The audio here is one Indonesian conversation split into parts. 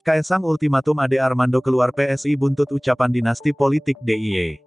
Kaisang ultimatum Ade Armando keluar PSI buntut ucapan dinasti politik DIY.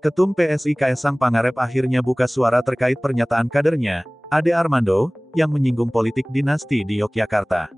Ketum PSI Kaisang Pangarep akhirnya buka suara terkait pernyataan kadernya, Ade Armando, yang menyinggung politik dinasti di Yogyakarta.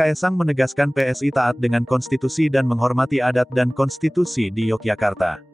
Kaisang menegaskan PSI taat dengan konstitusi dan menghormati adat dan konstitusi di Yogyakarta.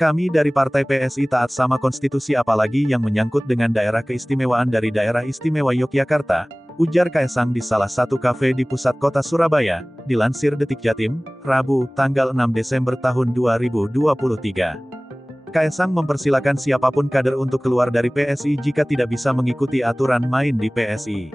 Kami dari Partai PSI taat sama konstitusi apalagi yang menyangkut dengan daerah keistimewaan dari daerah istimewa Yogyakarta, ujar Kaisang di salah satu kafe di pusat kota Surabaya, dilansir Detik Jatim, Rabu, tanggal 6 Desember tahun 2023. Kaisang mempersilakan siapa pun kader untuk keluar dari PSI jika tidak bisa mengikuti aturan main di PSI.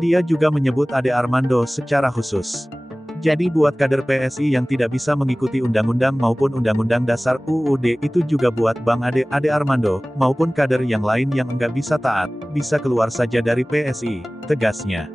Dia juga menyebut Ade Armando secara khusus. Jadi buat kader PSI yang tidak bisa mengikuti undang-undang maupun undang-undang dasar UUD itu juga buat Bang Ade Ade Armando, maupun kader yang lain yang enggak bisa taat, bisa keluar saja dari PSI, tegasnya.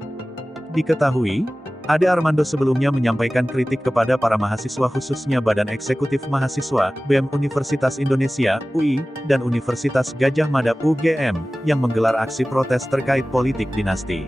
Diketahui, Ade Armando sebelumnya menyampaikan kritik kepada para mahasiswa khususnya Badan Eksekutif Mahasiswa, BEM Universitas Indonesia, UI, dan Universitas Gajah Mada UGM, yang menggelar aksi protes terkait politik dinasti.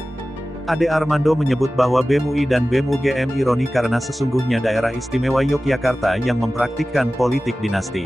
Ade Armando menyebut bahwa BEM UI dan BEM UGM ironi karena sesungguhnya daerah istimewa Yogyakarta yang mempraktikkan politik dinasti.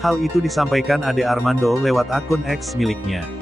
Hal itu disampaikan Ade Armando lewat akun X miliknya.